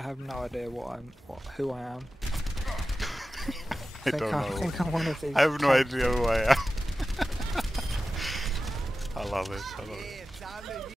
I have no idea what I'm, what, who I am. I I don't I, know. think I'm one of these. I have no idea who I am. I love it. I love it.